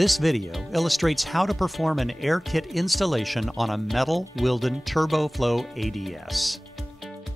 This video illustrates how to perform an air kit installation on a metal Wilden Turbo-Flo ADS.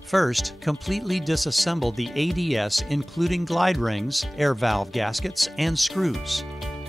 First, completely disassemble the ADS including glide rings, air valve gaskets, and screws.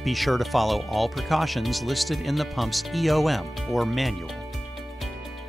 Be sure to follow all precautions listed in the pump's EOM or manual.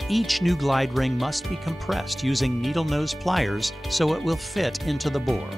Each new glide ring must be compressed using needle nose pliers so it will fit into the bore.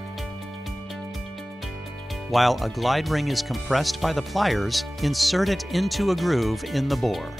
While a glide ring is compressed by the pliers, insert it into a groove in the bore.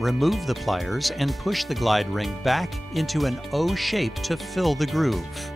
Remove the pliers and push the glide ring back into an O shape to fill the groove.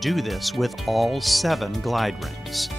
Do this with all seven glide rings.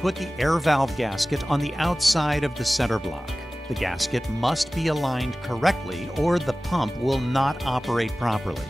Put the air valve gasket on the outside of the center block. The gasket must be aligned correctly or the pump will not operate properly.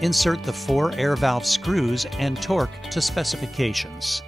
Insert the four air valve screws and torque to specifications.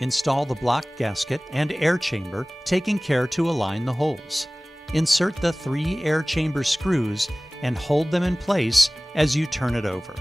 Install the block gasket and air chamber, taking care to align the holes. Insert the three air chamber screws and hold them in place as you turn it over.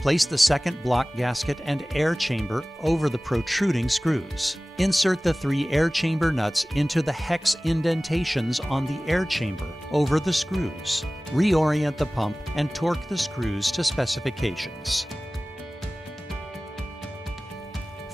Place the second block gasket and air chamber over the protruding screws. Insert the three air chamber nuts into the hex indentations on the air chamber over the screws. Reorient the pump and torque the screws to specifications.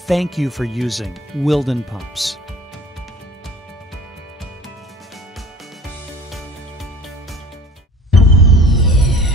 Thank you for using Wilden pumps.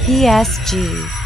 PSG,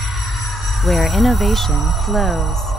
where innovation flows.